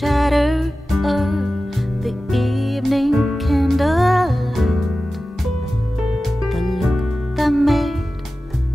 shatter of the evening candlelight. The look that made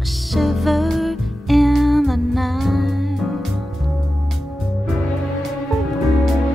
a shiver in the night.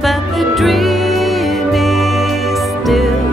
But the dream is still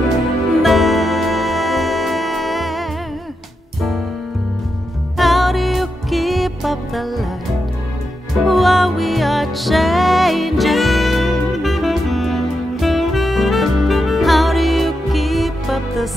there. How do you keep up the light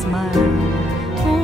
smile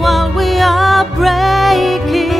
while we are breaking?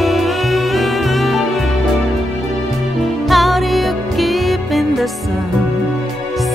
How do you keep in the sun?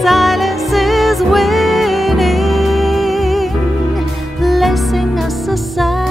Silence is winning, lacing us aside,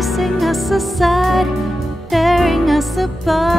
placing us aside, tearing us apart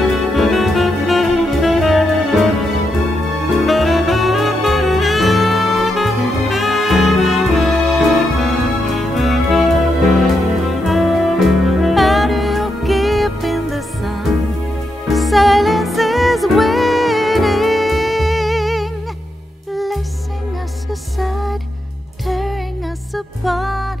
apart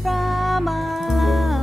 from love.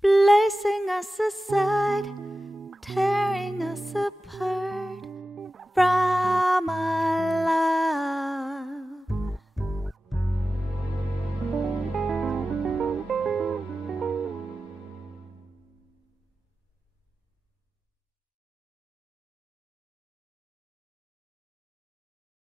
Placing us aside, tearing us apart from.